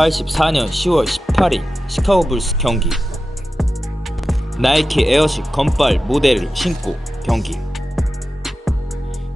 1984년 10월 18일 시카고 불스 경기 나이키 에어식 건발 모델을 신고 경기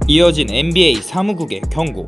이어진 NBA 사무국의 경고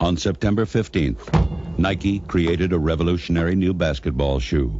On September 15th, Nike created a revolutionary new basketball shoe.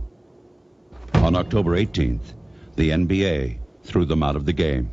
On October 18th, the NBA threw them out of the game.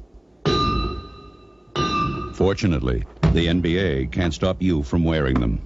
Fortunately, the NBA can't stop you from wearing them.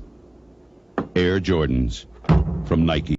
Air Jordans from Nike.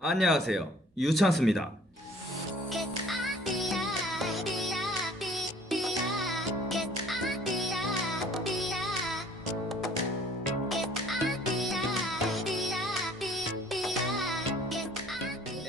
안녕하세요 유찬수입니다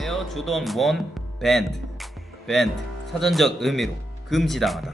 에어 조던 1 밴드 밴드 사전적 의미로 금지당하다.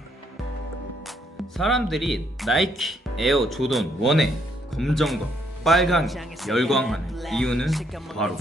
사람들이 나이키 에어 조던 1의 검정과 빨강이 열광하는 이유는 바로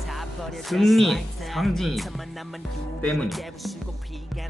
승리의 상징이기 때문입니다.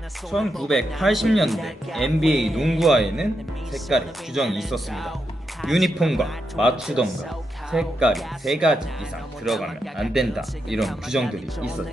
1980년대 NBA 농구화에는 색깔의 규정이 있었습니다 유니폼과 맞추던가 색깔이 세 가지 이상 들어가면 안 된다 이런 규정들이 있었죠.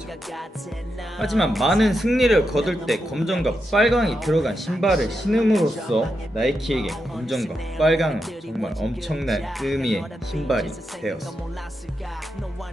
하지만 많은 승리를 거둘 때 검정과 빨강이 들어간 신발을 신음으로써 나이키에게 검정과 빨강은 정말 엄청난 의미의 신발이 되었습니다.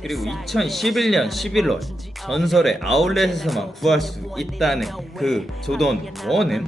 그리고 2011년 11월 전설의 아울렛에서만 구할 수 있다는 그 조던 1은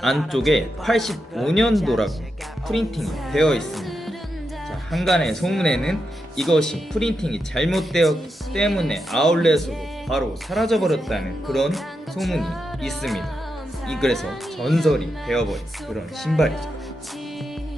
안쪽에 85년도라고 프린팅이 되어 있습니다. 자, 한간의 소문에는 이것이 프린팅이 잘못되었기 때문에 아울렛으로 바로 사라져버렸다는 그런 소문이 있습니다. 이 그래서 전설이 되어버린 그런 신발이죠.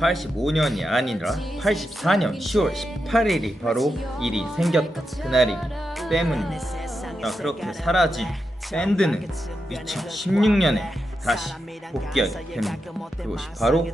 85년이 아니라 84년 10월 18일이 바로 일이 생겼다 그날이기 때문입니다. 자, 그렇게 사라진 밴드는 2016년에 다시 복귀하게 됩니다. 그것이 바로 이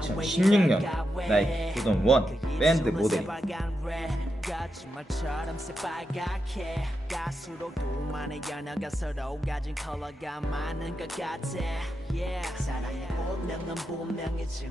2016년 나이키 조던 1 밴드 모델입니다.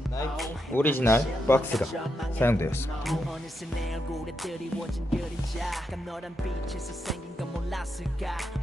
나이키 오리지널 박스가 사용되었습니다.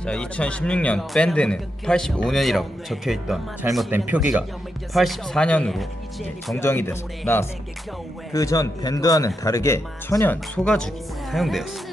자, 2016년 밴드는 85년이라고 적혀있던 잘못된 표기가 84년으로 정정이 돼서 나왔습니다. 그 전 밴드와는 다르게 천연 소가죽이 사용되었습니다.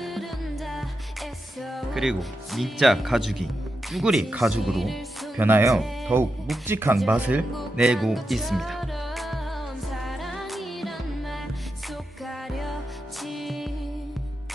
그리고 민자 가죽이 쭈구리 가죽으로 변하여 더욱 묵직한 맛을 내고 있습니다.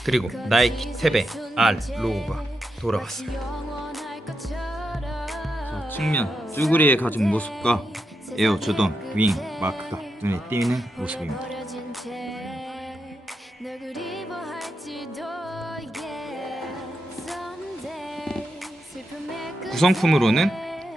그리고 나이키 탭의 R 로고가 돌아왔습니다. 자, 측면 쭈구리의 가죽 모습과 에어 조던 윙 마크가 눈에 띄는 모습입니다. 구성품으로는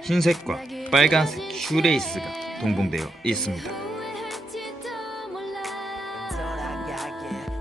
흰색과 빨간색 슈레이스가 동봉되어 있습니다.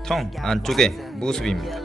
텅 안쪽의 모습입니다.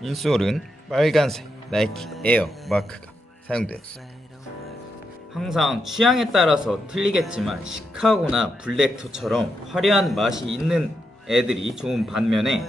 인솔은 빨간색 나이키 에어 마크가 사용되었습니다. 항상 취향에 따라서 틀리겠지만 시카고나 블랙토처럼 화려한 맛이 있는 애들이 좋은 반면에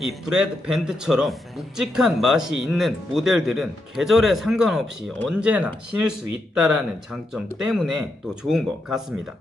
이 브레드 밴드처럼 묵직한 맛이 있는 모델들은 계절에 상관없이 언제나 신을 수 있다라는 장점 때문에 또 좋은 것 같습니다.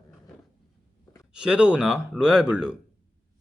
섀도우나 로얄 블루,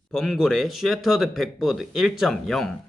범골의 쉐터드 백보드 1.0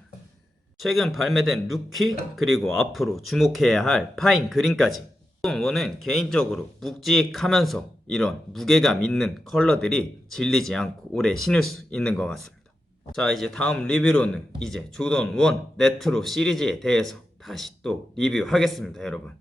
최근 발매된 루키 그리고 앞으로 주목해야 할 파인 그린까지 원은 개인적으로 묵직하면서 이런 무게감 있는 컬러들이 질리지 않고 오래 신을 수 있는 것 같습니다. 자 이제 다음 리뷰로는 이제 조던 1 레트로 시리즈에 대해서 다시 또 리뷰하겠습니다 여러분.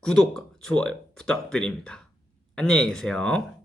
구독과 좋아요 부탁드립니다. 안녕히 계세요.